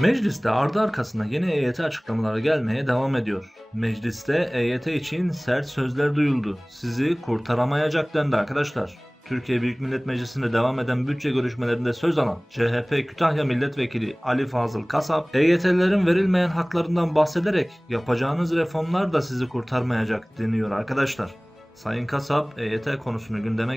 Mecliste ardı arkasına yeni EYT açıklamaları gelmeye devam ediyor. Mecliste EYT için sert sözler duyuldu. Sizi kurtaramayacak dendi arkadaşlar. Türkiye Büyük Millet Meclisi'nde devam eden bütçe görüşmelerinde söz alan CHP Kütahya Milletvekili Ali Fazıl Kasap, EYT'lerin verilmeyen haklarından bahsederek yapacağınız reformlar da sizi kurtarmayacak deniyor arkadaşlar. Sayın Kasap EYT konusunu gündeme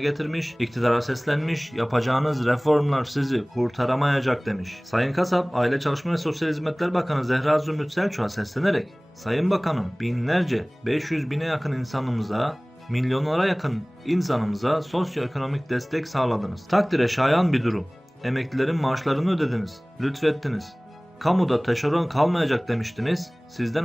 getirmiş, iktidara seslenmiş, yapacağınız reformlar sizi kurtaramayacak demiş. Sayın Kasap, Aile Çalışma ve Sosyal Hizmetler Bakanı Zehra Zümrüt Selçuk'a seslenerek, Sayın Bakanım binlerce, 500 bine yakın insanımıza, milyonlara yakın insanımıza sosyoekonomik destek sağladınız. Takdire şayan bir durum. Emeklilerin maaşlarını ödediniz, lütfettiniz. Kamuda taşeron kalmayacak demiştiniz. Sizden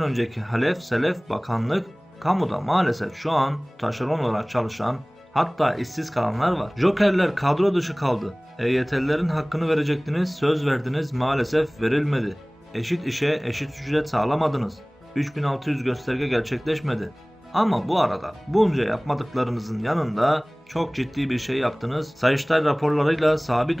önceki Halef Selef Bakanlık kamuda maalesef şu an taşeron olarak çalışan hatta işsiz kalanlar var. Jokerler kadro dışı kaldı. EYT'lilerin hakkını verecektiniz, söz verdiniz maalesef verilmedi. Eşit işe eşit ücret sağlamadınız. 3600 gösterge gerçekleşmedi. Ama bu arada bunca yapmadıklarınızın yanında çok ciddi bir şey yaptınız. Sayıştay raporlarıyla sabit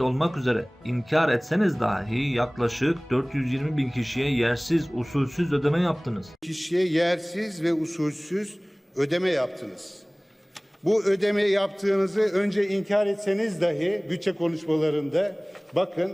olmak üzere inkar etseniz dahi yaklaşık 420 bin kişiye yersiz usulsüz ödeme yaptınız. kişiye yersiz ve usulsüz ödeme yaptınız. Bu ödeme yaptığınızı önce inkar etseniz dahi bütçe konuşmalarında bakın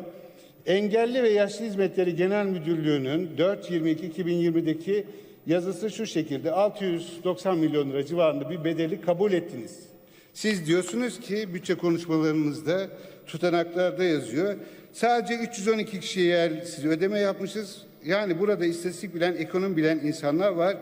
Engelli ve Yaşlı Hizmetleri Genel Müdürlüğü'nün 4.22.2020'deki yazısı şu şekilde 690 milyon lira civarında bir bedeli kabul ettiniz. Siz diyorsunuz ki bütçe konuşmalarınızda tutanaklarda yazıyor. Sadece 312 kişiye yersiz ödeme yapmışız. Yani burada istatistik bilen, ekonomi bilen insanlar var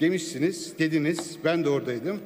demişsiniz, dediniz. Ben de oradaydım.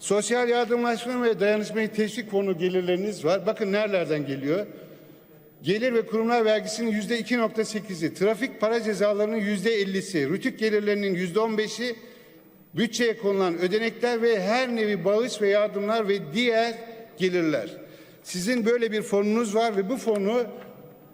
Sosyal yardımlaşma ve dayanışmayı teşvik fonu gelirleriniz var. Bakın nerelerden geliyor? Gelir ve kurumlar vergisinin yüzde 2.8'i, trafik para cezalarının yüzde 50'si, rütük gelirlerinin yüzde 15'i, bütçeye konulan ödenekler ve her nevi bağış ve yardımlar ve diğer gelirler. Sizin böyle bir fonunuz var ve bu fonu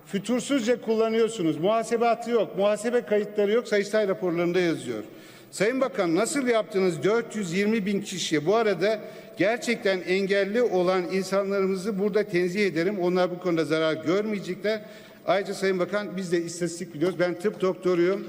fütursuzca kullanıyorsunuz. Muhasebatı yok, muhasebe kayıtları yok, Sayıştay raporlarında yazıyor. Sayın Bakan nasıl yaptınız 420 bin kişiye? Bu arada gerçekten engelli olan insanlarımızı burada tenzih ederim. Onlar bu konuda zarar görmeyecekler. Ayrıca Sayın Bakan biz de istatistik biliyoruz. Ben tıp doktoruyum.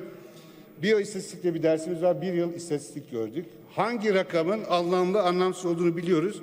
Biyoistatistikte bir dersimiz var. Bir yıl istatistik gördük. Hangi rakamın anlamlı anlamsız olduğunu biliyoruz.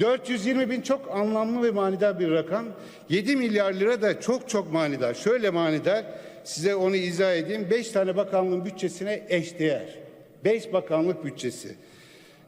420 bin çok anlamlı ve manidar bir rakam. 7 milyar lira da çok çok manidar. Şöyle manidar size onu izah edeyim. 5 tane bakanlığın bütçesine eşdeğer. 5 bakanlık bütçesi.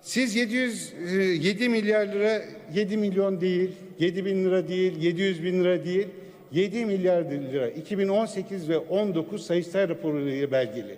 Siz 700, e, 7 milyar lira 7 milyon değil, 7 bin lira değil, 700 bin lira değil. 7 milyar lira 2018 ve 19 Sayıştay raporuyla belgeli.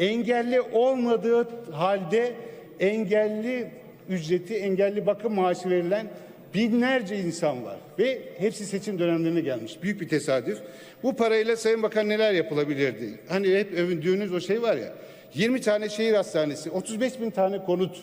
Engelli olmadığı halde engelli ücreti, engelli bakım maaşı verilen binlerce insan var. Ve hepsi seçim dönemlerine gelmiş. Büyük bir tesadüf. Bu parayla Sayın Bakan neler yapılabilirdi? Hani hep övündüğünüz o şey var ya. 20 tane şehir hastanesi, 35 bin tane konut,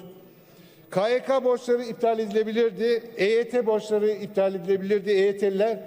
KYK borçları iptal edilebilirdi. EYT borçları iptal edilebilirdi. EYT'liler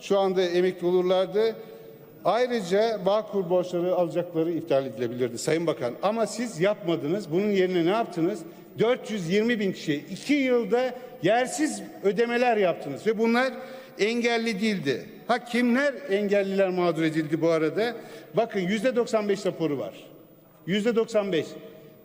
şu anda emekli olurlardı. Ayrıca Bağkur borçları alacakları iptal edilebilirdi Sayın Bakan. Ama siz yapmadınız. Bunun yerine ne yaptınız? 420 bin kişiye iki yılda yersiz ödemeler yaptınız. Ve bunlar engelli değildi. Ha kimler engelliler mağdur edildi bu arada? Bakın yüzde 95 raporu var. Yüzde 95.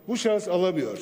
Bu şahıs alamıyor.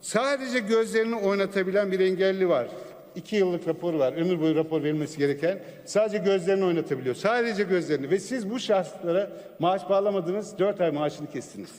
Sadece gözlerini oynatabilen bir engelli var. İki yıllık raporu var. Ömür boyu rapor verilmesi gereken. Sadece gözlerini oynatabiliyor. Sadece gözlerini. Ve siz bu şahıslara maaş bağlamadınız. Dört ay maaşını kestiniz.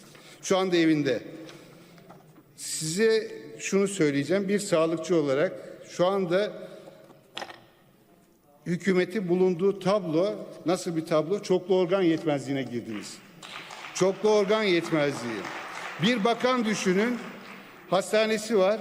Şu anda evinde. Size şunu söyleyeceğim. Bir sağlıkçı olarak şu anda hükümeti bulunduğu tablo nasıl bir tablo? Çoklu organ yetmezliğine girdiniz. Çoklu organ yetmezliği. Bir bakan düşünün. Hastanesi var.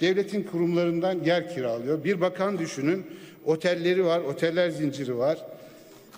Devletin kurumlarından yer kiralıyor. Bir bakan düşünün. Otelleri var, oteller zinciri var.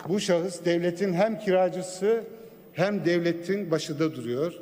Bu şahıs devletin hem kiracısı hem devletin başında duruyor.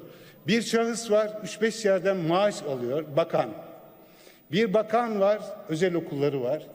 Bir şahıs var, 3-5 yerden maaş alıyor, bakan. Bir bakan var, özel okulları var.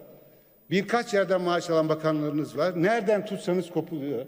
Birkaç yerden maaş alan bakanlarınız var. Nereden tutsanız kopuluyor.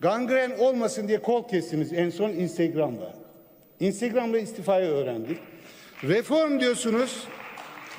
Gangren olmasın diye kol kestiniz en son Instagram'da. Instagram'da istifayı öğrendik. Reform diyorsunuz.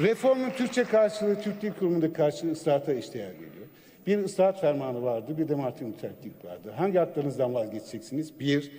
Reformun Türkçe karşılığı Türk Dil Kurumu'nda karşılığı ıslahata eşdeğer geliyor. Bir ıslahat fermanı vardı, bir de Martin Luther King vardı. Hangi haklarınızdan vazgeçeceksiniz? Bir.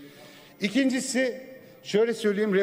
İkincisi, şöyle söyleyeyim,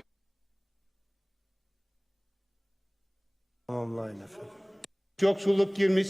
Tamamlayın efendim. yoksulluk girmiş,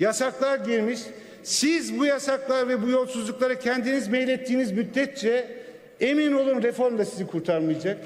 yasaklar girmiş. Siz bu yasaklar ve bu yolsuzluklara kendiniz meylettiğiniz müddetçe emin olun reform da sizi kurtarmayacak.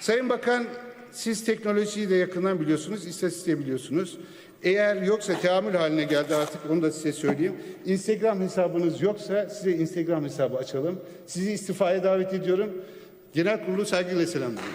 Sayın Bakan siz teknolojiyi de yakından biliyorsunuz, istatistiği biliyorsunuz. Eğer yoksa teamül haline geldi artık onu da size söyleyeyim. Instagram hesabınız yoksa size Instagram hesabı açalım. Sizi istifaya davet ediyorum. Genel kurulu saygıyla selamlıyorum.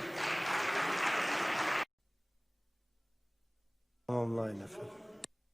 Tamamlayın efendim.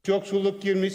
yoksulluk girmiş,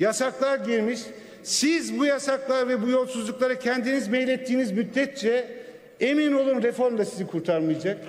yasaklar girmiş. Siz bu yasaklar ve bu yolsuzluklara kendiniz meylettiğiniz müddetçe emin olun reform da sizi kurtarmayacak.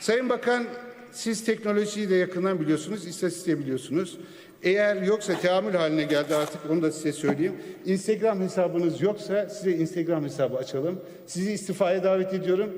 Sayın Bakan siz teknolojiyi de yakından biliyorsunuz, istatistiği biliyorsunuz. Eğer yoksa teamül haline geldi artık onu da size söyleyeyim. Instagram hesabınız yoksa size Instagram hesabı açalım. Sizi istifaya davet ediyorum.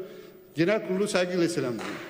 Genel kurulu saygıyla selamlıyorum.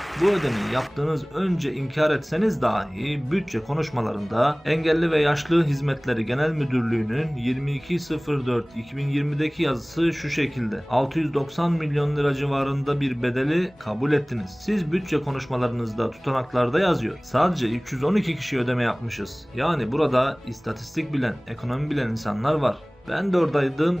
Bu ödemeyi yaptığınız önce inkar etseniz dahi bütçe konuşmalarında Engelli ve Yaşlı Hizmetleri Genel Müdürlüğü'nün 22.04.2020'deki yazısı şu şekilde 690 milyon lira civarında bir bedeli kabul ettiniz. Siz bütçe konuşmalarınızda tutanaklarda yazıyor. Sadece 312 kişi ödeme yapmışız. Yani burada istatistik bilen, ekonomi bilen insanlar var. Ben de oradaydım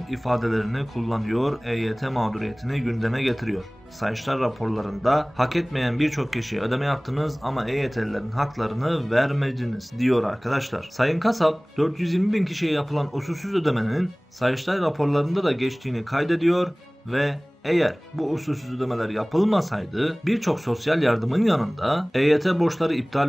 ifadelerini kullanıyor, EYT mağduriyetini gündeme getiriyor. Sayıştay raporlarında hak etmeyen birçok kişiye ödeme yaptınız ama EYT'lilerin haklarını vermediniz diyor arkadaşlar. Sayın Kasap 420 bin kişiye yapılan usulsüz ödemenin Sayıştay raporlarında da geçtiğini kaydediyor ve eğer bu usulsüz ödemeler yapılmasaydı birçok sosyal yardımın yanında EYT borçları iptal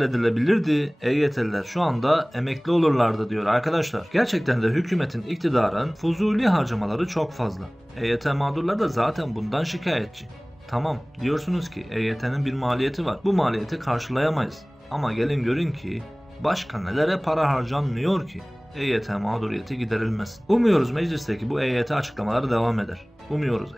edilebilirdi. EYT'liler şu anda emekli olurlardı diyor arkadaşlar. Gerçekten de hükümetin iktidarın fuzuli harcamaları çok fazla. EYT mağdurları da zaten bundan şikayetçi. Tamam diyorsunuz ki EYT'nin bir maliyeti var. Bu maliyeti karşılayamayız. Ama gelin görün ki başka nelere para harcanmıyor ki? EYT mağduriyeti giderilmesin. Umuyoruz meclisteki bu EYT açıklamaları devam eder. Umuyoruz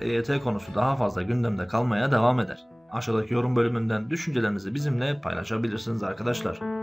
EYT konusu daha fazla gündemde kalmaya devam eder. Aşağıdaki yorum bölümünden düşüncelerinizi bizimle paylaşabilirsiniz arkadaşlar.